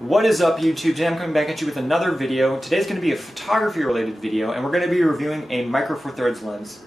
What is up YouTube? Today I'm coming back at you with another video. Today's going to be a photography related video and we're going to be reviewing a Micro Four Thirds lens.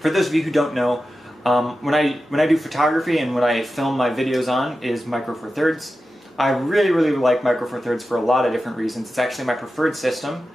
For those of you who don't know, um, when I when I do photography and when I film my videos on is Micro Four Thirds. I really really like Micro Four Thirds for a lot of different reasons. It's actually my preferred system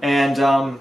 and um,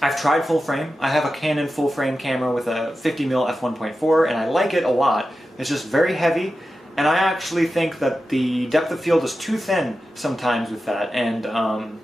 I've tried full frame. I have a Canon full frame camera with a 50mm f1.4 and I like it a lot. It's just very heavy and I actually think that the depth of field is too thin sometimes with that, and um,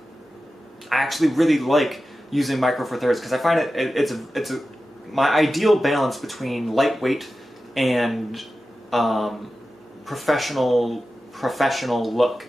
I actually really like using Micro Four Thirds because I find it, it, it's a it's a my ideal balance between lightweight and um, professional professional look.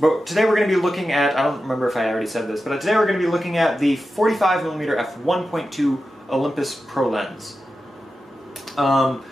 But today we're going to be looking at, I don't remember if I already said this, but today we're going to be looking at the 45mm f1.2 Olympus Pro Lens. Um,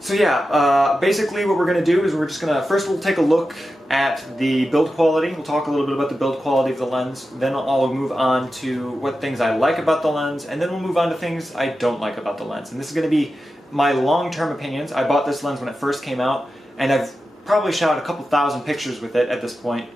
so yeah, uh, basically what we're going to do is we're just going to, first we'll take a look at the build quality. We'll talk a little bit about the build quality of the lens. Then I'll move on to what things I like about the lens. And then we'll move on to things I don't like about the lens. And this is going to be my long-term opinions. I bought this lens when it first came out. And I've probably shot a couple thousand pictures with it at this point.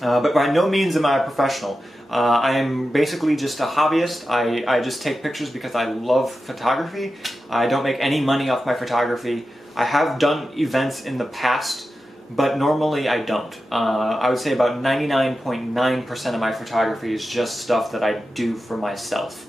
Uh, but by no means am I a professional. Uh, I am basically just a hobbyist. I, I just take pictures because I love photography. I don't make any money off my photography. I have done events in the past, but normally I don't. Uh, I would say about 99.9% of my photography is just stuff that I do for myself.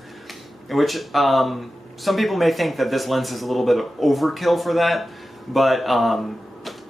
Which um, some people may think that this lens is a little bit of overkill for that, but um,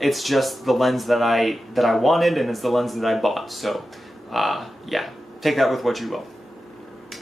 it's just the lens that I that I wanted and it's the lens that I bought. So uh, yeah take that with what you will.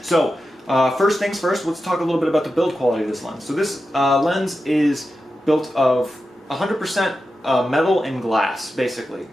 So, uh, first things first, let's talk a little bit about the build quality of this lens. So this uh, lens is built of 100% uh, metal and glass, basically.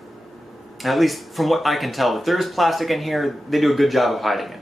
At least from what I can tell. If there is plastic in here, they do a good job of hiding it.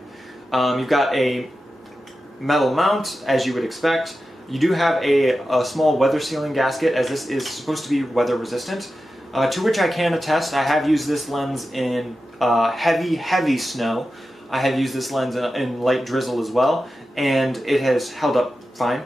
Um, you've got a metal mount, as you would expect. You do have a, a small weather sealing gasket, as this is supposed to be weather resistant. Uh, to which I can attest, I have used this lens in uh, heavy, heavy snow. I have used this lens in, in, light drizzle as well, and it has held up fine.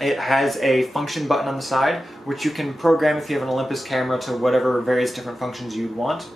It has a function button on the side, which you can program if you have an Olympus camera to whatever various different functions you'd want.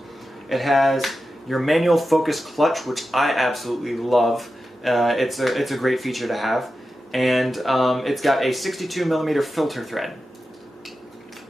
It has your manual focus clutch, which I absolutely love. Uh, it's, a, it's a great feature to have. And um, it's got a 62 millimeter filter thread.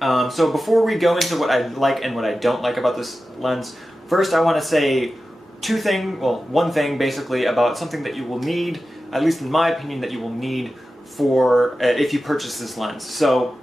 Um, so before we go into what I like and what I don't like about this lens, first I want to say two things, well, one thing basically about something that you will need, at least in my opinion, that you will need for uh, if you purchase this lens. So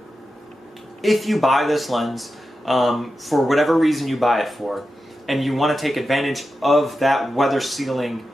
if you buy this lens um, for whatever reason you buy it for, and you want to take advantage of that weather sealing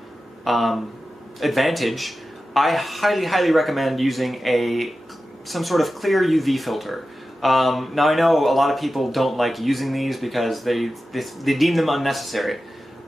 um, advantage, I highly, highly recommend using a some sort of clear UV filter. Um, now I know a lot of people don't like using these because they, they, they deem them unnecessary,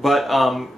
but um,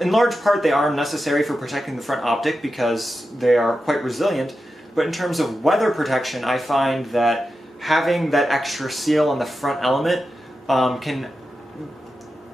in large part they are necessary for protecting the front optic because they are quite resilient, but in terms of weather protection I find that having that extra seal on the front element um, can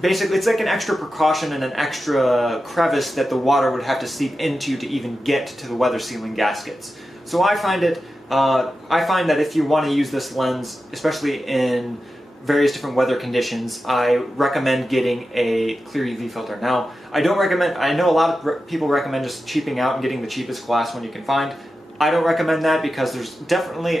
basically it's like an extra precaution and an extra crevice that the water would have to seep into to even get to the weather sealing gaskets. So I find it uh, I find that if you want to use this lens, especially in various different weather conditions, I recommend getting a clear UV filter. Now, I don't recommend, I know a lot of re people recommend just cheaping out and getting the cheapest glass one you can find. I don't recommend that because there's definitely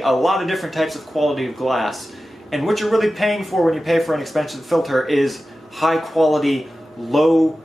a lot of different types of quality of glass. And what you're really paying for when you pay for an expensive filter is high quality, low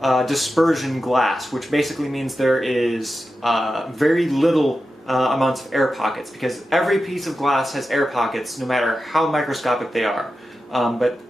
uh, dispersion glass, which basically means there is uh, very little uh, amounts of air pockets because every piece of glass has air pockets no matter how microscopic they are. Um, but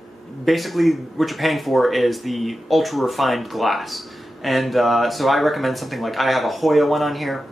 basically what you're paying for is the ultra refined glass. And uh, so I recommend something like, I have a Hoya one on here.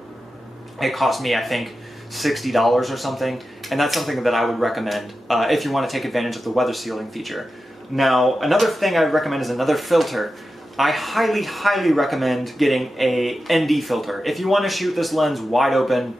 It cost me, I think, $60 or something. And that's something that I would recommend uh, if you want to take advantage of the weather sealing feature. Now, another thing I recommend is another filter. I highly, highly recommend getting a ND filter. If you want to shoot this lens wide open,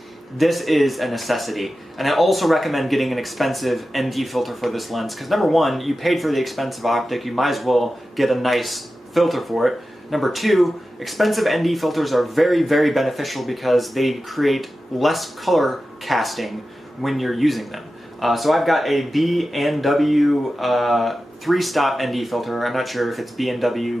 this is a necessity. And I also recommend getting an expensive ND filter for this lens because number one, you paid for the expensive optic, you might as well get a nice filter for it. Number two, expensive ND filters are very, very beneficial because they create less color casting when you're using them. Uh, so I've got a B and W uh, three-stop ND filter. I'm not sure if it's B and W,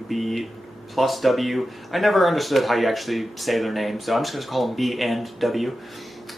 B plus W. I never understood how you actually say their name, so I'm just going to call them B and W.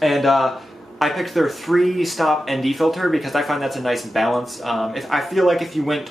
And uh, I picked their three-stop ND filter because I find that's a nice balance. Um, if I feel like if you went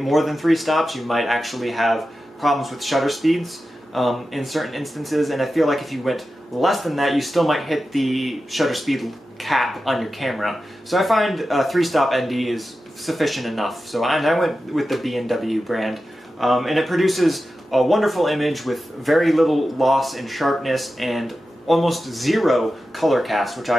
more than three stops, you might actually have problems with shutter speeds um, in certain instances, and I feel like if you went less than that, you still might hit the shutter speed cap on your camera. So I find a three-stop ND is sufficient enough. So and I went with the B&W brand, um, and it produces a wonderful image with very little loss in sharpness and almost zero color cast, which I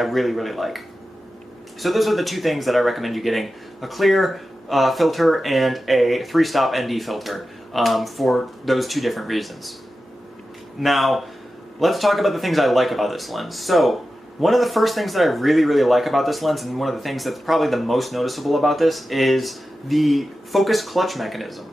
really, really like. So those are the two things that I recommend you getting. A clear uh, filter and a three-stop ND filter um, for those two different reasons. Now, let's talk about the things I like about this lens. So, one of the first things that I really, really like about this lens, and one of the things that's probably the most noticeable about this, is the focus clutch mechanism.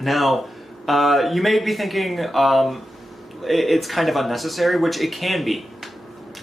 Now, uh, you may be thinking um, it's kind of unnecessary, which it can be.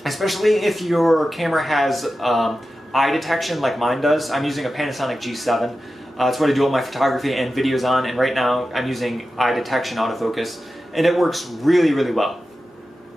Especially if your camera has um, eye detection like mine does. I'm using a Panasonic G7. Uh, that's what I do all my photography and videos on, and right now I'm using eye detection autofocus, and it works really, really well.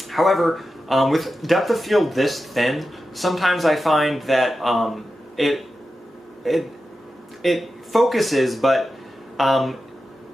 However, um, with depth of field this thin, sometimes I find that um, it it it focuses, but um,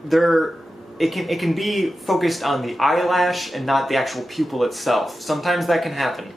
there it can it can be focused on the eyelash and not the actual pupil itself. Sometimes that can happen.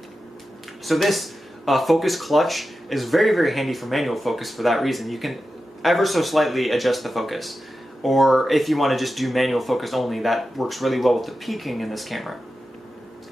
So this uh, focus clutch is very very handy for manual focus for that reason. You can ever so slightly adjust the focus. Or if you want to just do manual focus only, that works really well with the peaking in this camera.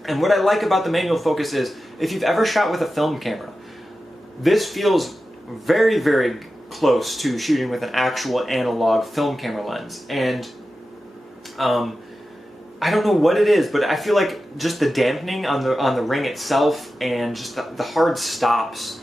And what I like about the manual focus is, if you've ever shot with a film camera, this feels very, very close to shooting with an actual analog film camera lens. And um, I don't know what it is, but I feel like just the dampening on the on the ring itself and just the, the hard stops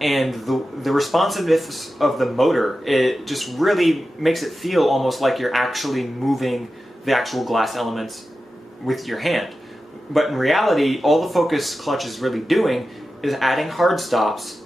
and the the responsiveness of the motor, it just really makes it feel almost like you're actually moving the actual glass elements with your hand. But in reality, all the focus clutch is really doing is adding hard stops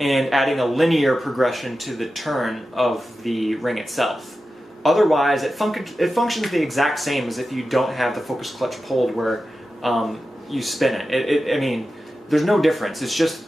and adding a linear progression to the turn of the ring itself. Otherwise, it, fun- it functions the exact same as if you don't have the focus clutch pulled where um, you spin it. It, it. I mean, there's no difference. It's just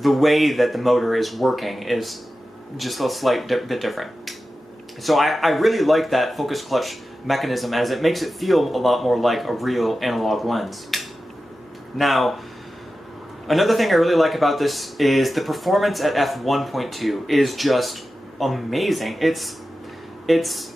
the way that the motor is working is just a slight di- bit different. So I, I really like that focus clutch mechanism as it makes it feel a lot more like a real analog lens. Now, another thing I really like about this is the performance at f1.2 is just amazing. It's it's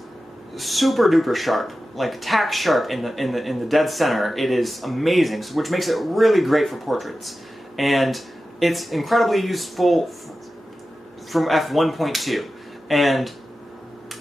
super duper sharp, like tack sharp in the in the in the dead center. It is amazing, which makes it really great for portraits. And it's incredibly useful from f1.2 and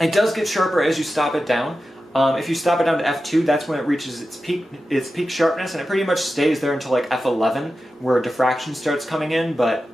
it does get sharper as you stop it down um, if you stop it down to F2, that's when it reaches its peak its peak sharpness, and it pretty much stays there until like F11, where diffraction starts coming in. But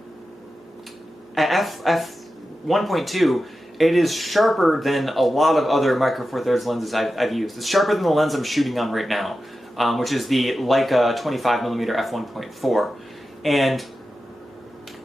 at F F 1.2, it is sharper than a lot of other micro four thirds lenses I've, I've, used. It's sharper than the lens I'm shooting on right now, um, which is the Leica 25 millimeter f 1.4, and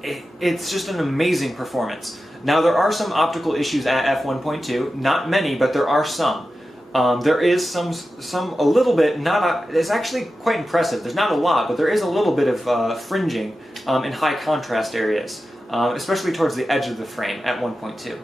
it, it's just an amazing performance. Now there are some optical issues at f1.2, not many, but there are some. Um, there is some, some a little bit, not a, it's actually quite impressive. There's not a lot, but there is a little bit of uh, fringing um, in high contrast areas, uh, especially towards the edge of the frame at 1.2.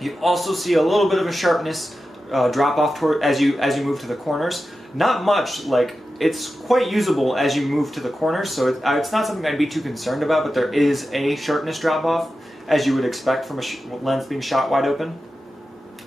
You also see a little bit of a sharpness uh, drop off toward as you as you move to the corners. Not much, like it's quite usable as you move to the corners, so it, uh, it's not something I'd be too concerned about. But there is a sharpness drop off, as you would expect from a lens being shot wide open,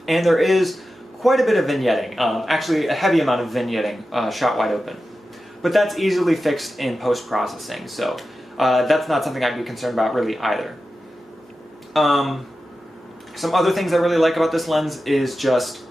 and there is quite a bit of vignetting, um, actually a heavy amount of vignetting uh, shot wide open. But that's easily fixed in post-processing, so uh, that's not something I'd be concerned about really either. Um, some other things I really like about this lens is just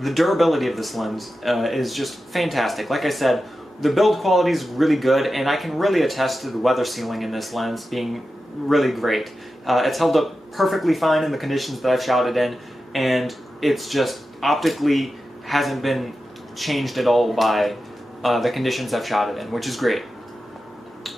the durability of this lens uh, is just fantastic. Like I said, the build quality is really good, and I can really attest to the weather sealing in this lens being really great. Uh, it's held up perfectly fine in the conditions that I've shot it in, and it's just optically hasn't been changed at all by uh, the conditions I've shot it in, which is great.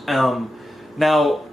Um, now,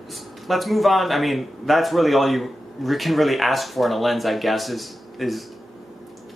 let's move on. I mean, that's really all you can really ask for in a lens, I guess, is is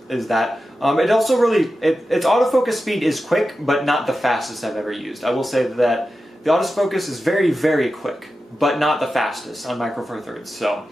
is that. Um, it also really it, its autofocus speed is quick, but not the fastest I've ever used. I will say that the autofocus is very very quick, but not the fastest on Micro Four Thirds. So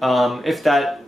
um, if that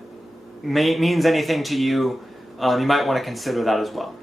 may, means anything to you, um, you might want to consider that as well.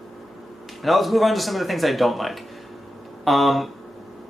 Now let's move on to some of the things I don't like. Um,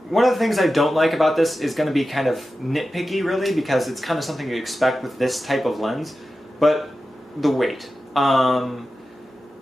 one of the things I don't like about this is going to be kind of nitpicky, really, because it's kind of something you expect with this type of lens, but the weight. Um,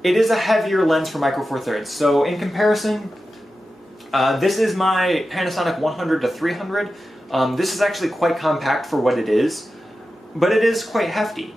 it is a heavier lens for Micro Four Thirds, so in comparison, uh, this is my Panasonic 100 to 300. Um, this is actually quite compact for what it is, but it is quite hefty.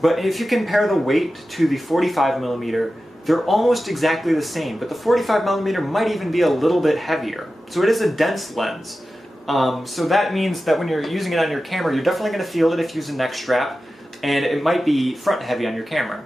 But if you compare the weight to the 45 millimeter, they're almost exactly the same, but the 45 millimeter might even be a little bit heavier. So it is a dense lens. Um, so that means that when you're using it on your camera, you're definitely going to feel it if you use a neck strap, and it might be front heavy on your camera.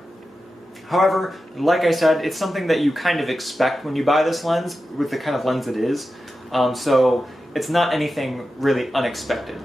However, like I said, it's something that you kind of expect when you buy this lens with the kind of lens it is. Um, so it's not anything really unexpected.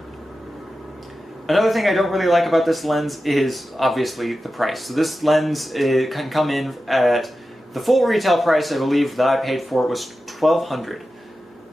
Another thing I don't really like about this lens is obviously the price. So this lens can come in at the full retail price I believe that I paid for it was 1200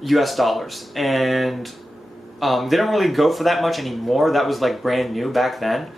US dollars and um, they don't really go for that much anymore. That was like brand new back then.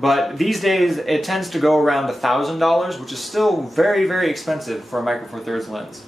But these days it tends to go around $1,000 which is still very very expensive for a Micro Four Thirds lens.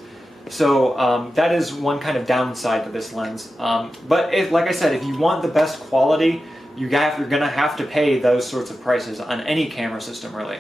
So um, that is one kind of downside to this lens. Um, but if, like I said, if you want the best quality you have, you're going to have to pay those sorts of prices on any camera system, really.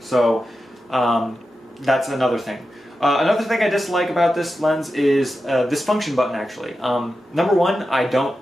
So um, that's another thing. Uh, another thing I dislike about this lens is uh, this function button, actually. Um, number one, I don't,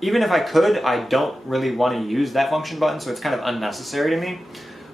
even if I could, I don't really want to use that function button, so it's kind of unnecessary to me.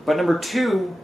But number two,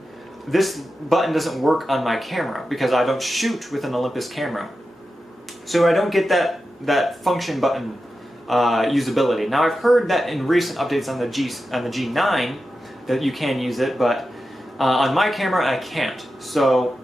this button doesn't work on my camera because I don't shoot with an Olympus camera. So I don't get that, that function button uh, usability. Now I've heard that in recent updates on the G on the G9 that you can use it, but uh, on my camera I can't. So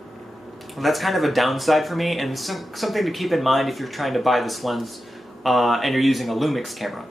that's kind of a downside for me, and some, something to keep in mind if you're trying to buy this lens uh, and you're using a Lumix camera.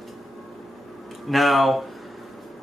Now,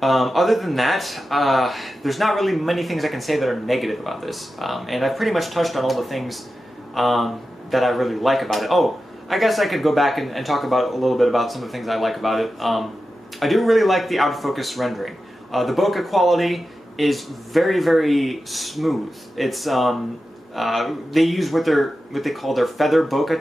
um, other than that, uh, there's not really many things I can say that are negative about this, um, and I've pretty much touched on all the things um, that I really like about it. Oh, I guess I could go back and, and, talk about a little bit about some of the things I like about it. Um, I do really like the out of focus rendering. Uh, the bokeh quality is very, very smooth. It's um, uh, they use what they what they call their feather bokeh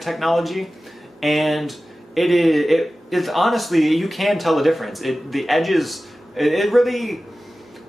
technology, and it is it is honestly you can tell the difference. It the edges it, it really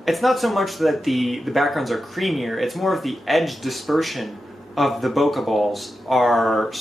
it's not so much that the the backgrounds are creamier. It's more of the edge dispersion of the bokeh balls are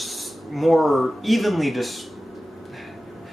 more evenly dis.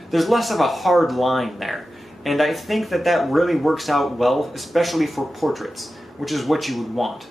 There's less of a hard line there, and I think that that really works out well, especially for portraits, which is what you would want.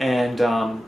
And um,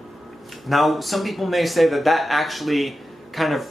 now, some people may say that that actually kind of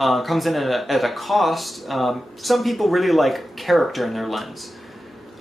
uh, comes in at a, at a cost. Um, some people really like character in their lens.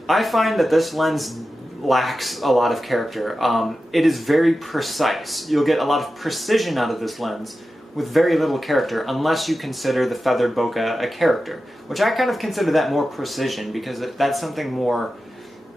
I find that this lens lacks a lot of character. Um, it is very precise. You'll get a lot of precision out of this lens, with very little character unless you consider the feathered bokeh a character, which I kind of consider that more precision because that's something more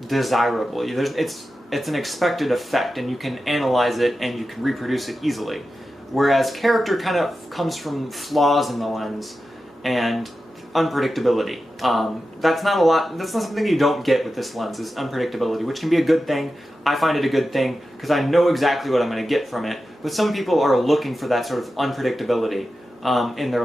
desirable. It's it's an expected effect and you can analyze it and you can reproduce it easily. Whereas character kind of comes from flaws in the lens and unpredictability. Um, that's not a lot. That's not something you don't get with this lens. Is unpredictability, which can be a good thing. I find it a good thing because I know exactly what I'm going to get from it. But some people are looking for that sort of unpredictability um, in their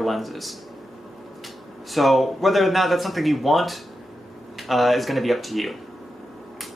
lenses. So whether or not that's something you want uh, is going to be up to you.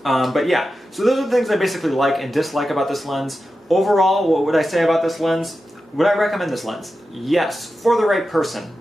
Um, but yeah, so those are the things I basically like and dislike about this lens. Overall, what would I say about this lens? Would I recommend this lens? Yes, for the right person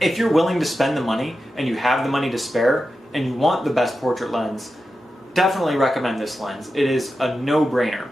if you're willing to spend the money and you have the money to spare and you want the best portrait lens, definitely recommend this lens. It is a no-brainer.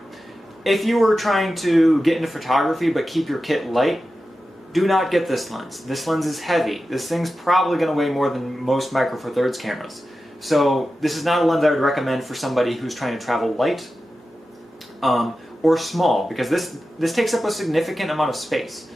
If you were trying to get into photography but keep your kit light, do not get this lens. This lens is heavy. This thing's probably going to weigh more than most Micro Four Thirds cameras. So this is not a lens I would recommend for somebody who's trying to travel light um, or small because this this takes up a significant amount of space.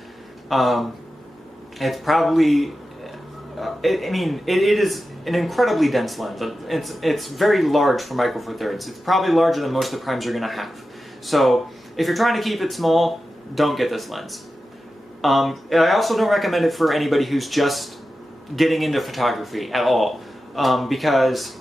Um, it's probably uh, it, I mean, it, it is an incredibly dense lens. It's, it's very large for Micro Four Thirds. It's probably larger than most of the primes you're going to have. So if you're trying to keep it small, don't get this lens. Um, I also don't recommend it for anybody who's just getting into photography at all, um, because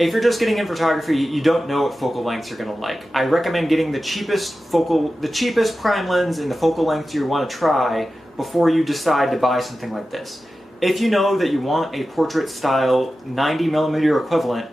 if you're just getting in photography, you don't know what focal lengths you're going to like. I recommend getting the cheapest focal, the cheapest prime lens and the focal length you want to try before you decide to buy something like this. If you know that you want a portrait style 90 millimeter equivalent,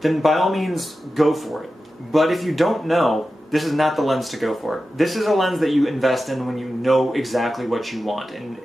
then by all means go for it. But if you don't know, this is not the lens to go for. This is a lens that you invest in when you know exactly what you want, and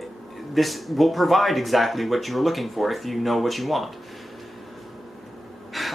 this will provide exactly what you're looking for if you know what you want.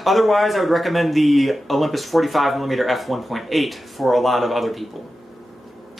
Otherwise, I would recommend the Olympus 45mm f1.8 for a lot of other people.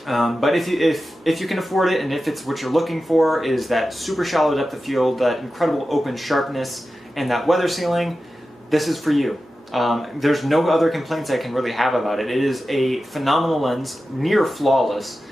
Um, but if you, if, if you can afford it and if it's what you're looking for is that super shallow depth of field, that incredible open sharpness, and that weather sealing, this is for you. Um, there's no other complaints I can really have about it. It is a phenomenal lens, near flawless,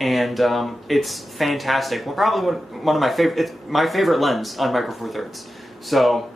and um, it's fantastic. Well, probably one, of my favorite, it's my favorite lens on Micro Four Thirds. So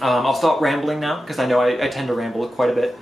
um, I'll stop rambling now because I know I, I, tend to ramble quite a bit,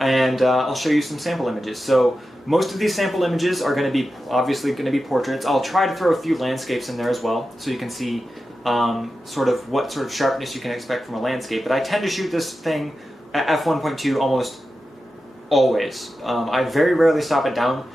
and uh, I'll show you some sample images. So most of these sample images are going to be obviously going to be portraits. I'll try to throw a few landscapes in there as well, so you can see um, sort of what sort of sharpness you can expect from a landscape. But I tend to shoot this thing at f1.2 almost always. Um, I very rarely stop it down,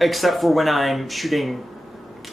except for when I'm shooting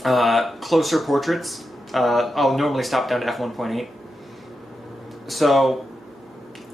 uh, closer portraits. Uh, I'll normally stop down to f1.8. So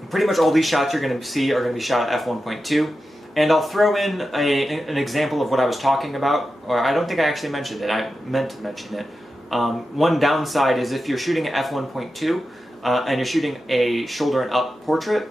pretty much all these shots you're going to see are going to be shot at f1.2. And I'll throw in a, an example of what I was talking about, or I don't think I actually mentioned it, I meant to mention it. Um, one downside is if you're shooting at f1.2, uh, and you're shooting a shoulder and up portrait,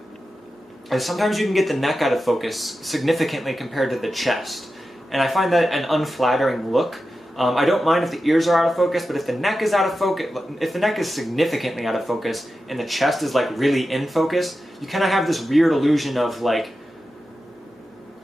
sometimes you can get the neck out of focus significantly compared to the chest. And I find that an unflattering look. Um, I don't mind if the ears are out of focus, but if the neck is out of focus, if the neck is significantly out of focus and the chest is like really in focus, you kind of have this weird illusion of like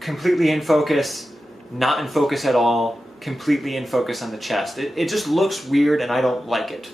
completely in focus, not in focus at all, completely in focus on the chest. It, it just looks weird and I don't like it.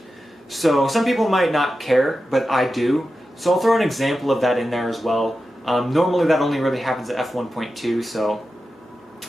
So some people might not care, but I do. So I'll throw an example of that in there as well. Um, normally that only really happens at f1.2, so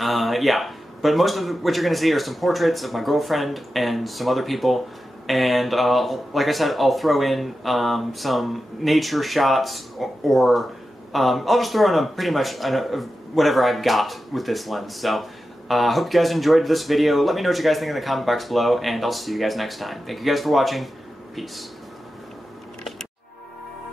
uh, yeah. But most of what you're going to see are some portraits of my girlfriend and some other people. And uh, like I said, I'll throw in um, some nature shots or, or um, I'll just throw in a pretty much a, whatever I've got with this lens. So I uh, hope you guys enjoyed this video. Let me know what you guys think in the comment box below, and I'll see you guys next time. Thank you guys for watching. Peace.